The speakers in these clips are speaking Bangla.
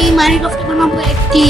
আমি মাইনক্রাফটে বানাবো একটি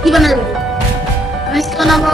কি? বানাবো আমি বানাবো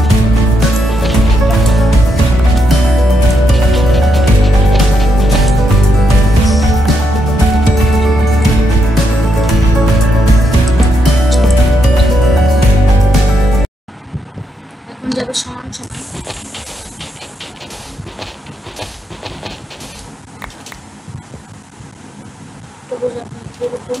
তবুজ আপনি এরকম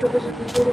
তবুজ আপনি এরকম চলো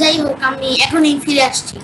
যাই হোক আমি এখনই ফিরে আসছি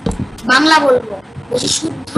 বাংলা বলব বেশি শুদ্ধ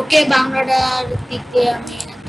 ওকে বাংলাটার দিক আমি এত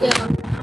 ইয়ে হব না।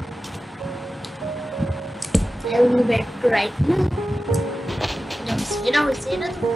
I will go back to right now. এটা হচ্ছে, এটা তো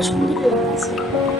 das comunidades.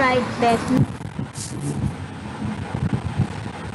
right back.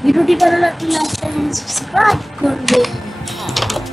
ভিডিওটি ভালো লাগলে লাইক এবং সাবস্ক্রাইব করবে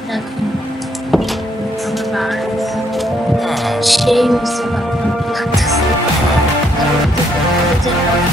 দেখুন আমার বার সেই মিশে লাগতেছে কারণ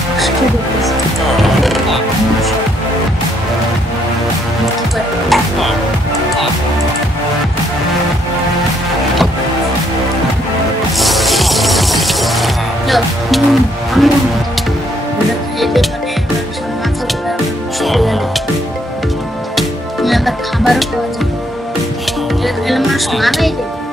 এটা খেলে মানুষ মারাই যায়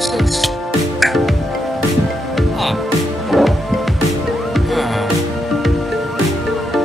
শেষ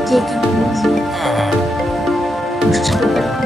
কে কি বলছে?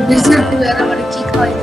বিজনেস করে আর আমার কি খাওয়াই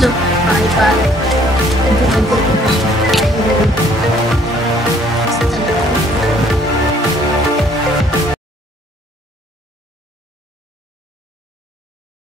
masuk. Bye.